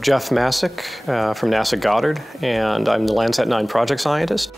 Jeff Masek uh, from NASA Goddard, and I'm the Landsat 9 project scientist.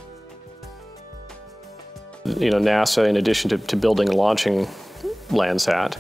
You know, NASA, in addition to, to building and launching Landsat,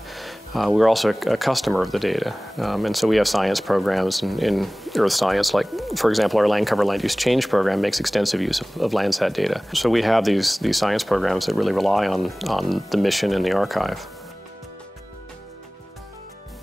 uh, we're also a, a, customer of the data. Um, and so we have science programs in, in, earth science, like, for example, our land cover land use change program makes extensive use of, of, Landsat data. So we have these, these science programs that really rely on, on the mission and the archive.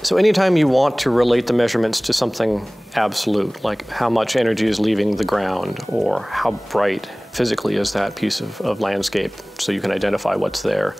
So anytime you want to relate the measurements to something absolute, like how much energy is leaving the ground or how bright physically is that piece of, of landscape so you can identify what's there,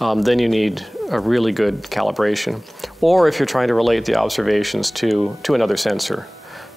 um, then you need a really good calibration. Or if you're trying to relate the observations to, to another sensor,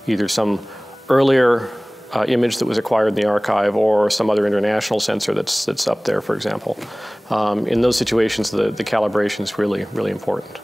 either some earlier uh, image that was acquired in the archive or some other international sensor that's, that's up there, for example. Um, in those situations, the, the calibration is really, really important.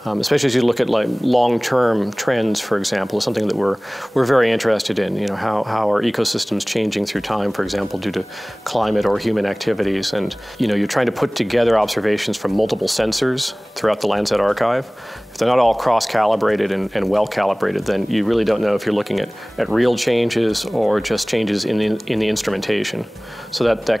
Um, especially as you look at like long-term trends, for example, is something that we're we're very interested in. You know, how how are ecosystems changing through time, for example, due to climate or human activities, and you know, you're trying to put together observations from multiple sensors throughout the Landsat archive. If they're not all cross-calibrated and, and well-calibrated, then you really don't know if you're looking at, at real changes or just changes in the in the instrumentation. So that that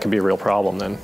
can be a real problem then.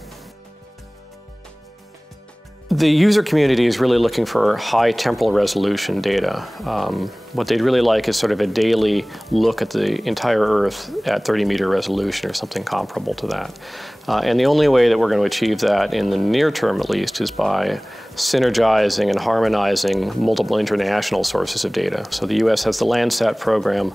The user community is really looking for high temporal resolution data. Um, what they'd really like is sort of a daily look at the entire Earth at 30 meter resolution or something comparable to that. Uh, and the only way that we're going to achieve that in the near term at least is by synergizing and harmonizing multiple international sources of data. So the US has the Landsat program,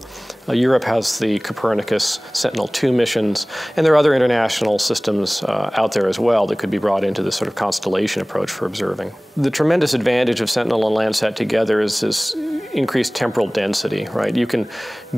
uh, Europe has the Copernicus Sentinel-2 missions, and there are other international systems uh, out there as well that could be brought into this sort of constellation approach for observing. The tremendous advantage of Sentinel and Landsat together is this increased temporal density, right? You can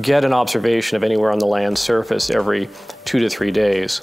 get an observation of anywhere on the land surface every two to three days.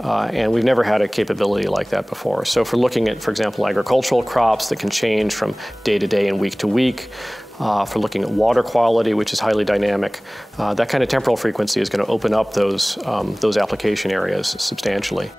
Uh, and we've never had a capability like that before. So we're looking at, for example, agricultural crops that can change from day to day and week to week, uh, for looking at water quality, which is highly dynamic, uh, that kind of temporal frequency is going to open up those, um, those application areas substantially.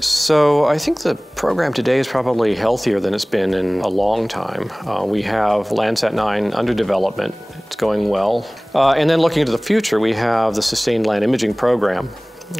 So I think the program today is probably healthier than it's been in a long time. Uh, we have Landsat 9 under development. It's going well. Uh, and then looking into the future, we have the Sustained Land Imaging Program.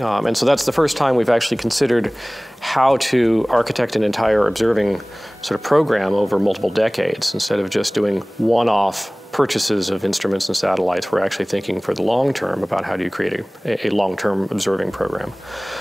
Um, and so that's the first time we've actually considered how to architect an entire observing sort of program over multiple decades instead of just doing one-off purchases of instruments and satellites, we're actually thinking for the long term about how do you create a, a long-term observing program.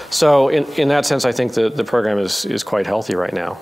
So in, in that sense, I think the, the program is, is quite healthy right now.